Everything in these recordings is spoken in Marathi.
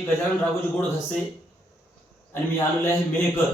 मी गजानन राघोजी गोड घसे आणि मी आलेलो आहे मेहकर.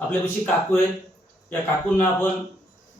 आपल्यापाशी काकू आहेत. या काकूंना आपण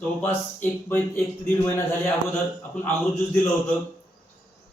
जवळपास एक मै एक ते दीड महिना झाले अगोदर आपण अमृत ज्यूस दिलं होतं.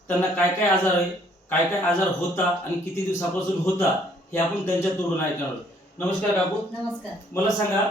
त्यांना काय काय आजार आहे काय काय आजार होता आणि किती दिवसापासून होता हे आपण त्यांच्या तोडून ऐकणार आहोत. नमस्कार काकू. नमस्कार. मला सांगा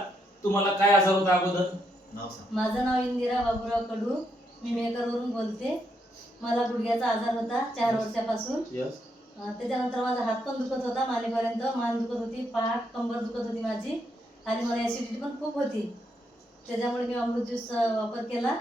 तुम्हाला काय आजार होता अगोदर? नाव सांग. माझं नाव इंदिरा बाबूराव कडू. मी मेकरवरून बोलते. मला गुडघ्याचा आजार होता चार वर्षापासून. त्याच्यानंतर माझा हात पण दुखत होता मानेपर्यंत मान दुखत होती पाठ कंबर दुखत होती माझी आणि मला ऍसिडिटी पण खूप होती. त्याच्यामुळे मी अमृत ज्यूस वापर केला.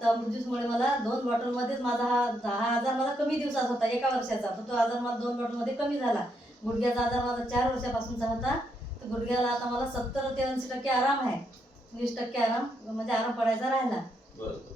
तर अमृत ज्यूसमुळे मला दोन बॉटलमध्येच माझा हा हा आजार मला कमी दिवसात होता एका वर्षाचा. तर तो आजार मला दोन बॉटलमध्ये कमी झाला. गुडघ्याचा आजार माझा चार वर्षापासूनचा होता. तर गुडघ्याला आता मला सत्तर ते ऐंशी टक्के आराम आहे. वीस टक्के आराम म्हणजे आराम पडायचा राहिला.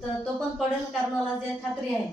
तर तो पण पडेल कारण मला जे खात्री आहे.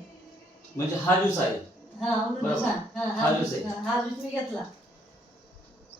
म्हणजे हा ज्यूस आहे? हा अमृत बरोबर. ज्यूस हा, हा, हा हा ज्यूस आहे. हा, ज्यूस मी घेतला.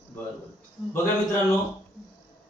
बरं बघा मित्रांनो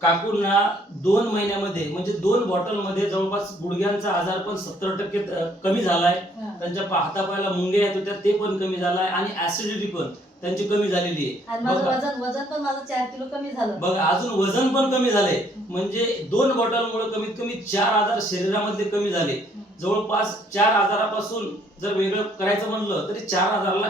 काकूंना दोन महिन्यामध्ये म्हणजे दोन बॉटलमध्ये जवळपास गुडघ्यांचा आजार पण सत्तर टक्के अं, कमी झालाय. हा. त्यांच्या पा- हातापायाला मुंगे येत होत्या ते पण कमी झालाय आणि ऍसिडिटी पण त्यांची कमी झालेली आहे. आणि माझं बघा. वजन वजन पण माझं चार किलो कमी झालं. बघा अजून वजन पण कमी झाले म्हणजे दोन बॉटलमुळे कमीत कमी चार आजार शरीरामधले कमी झाले. जवळपास चार आजारापासून जर वेगळं करायचं म्हणलं तरी चार आजाराला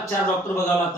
चार डॉक्टर बघावं लागतात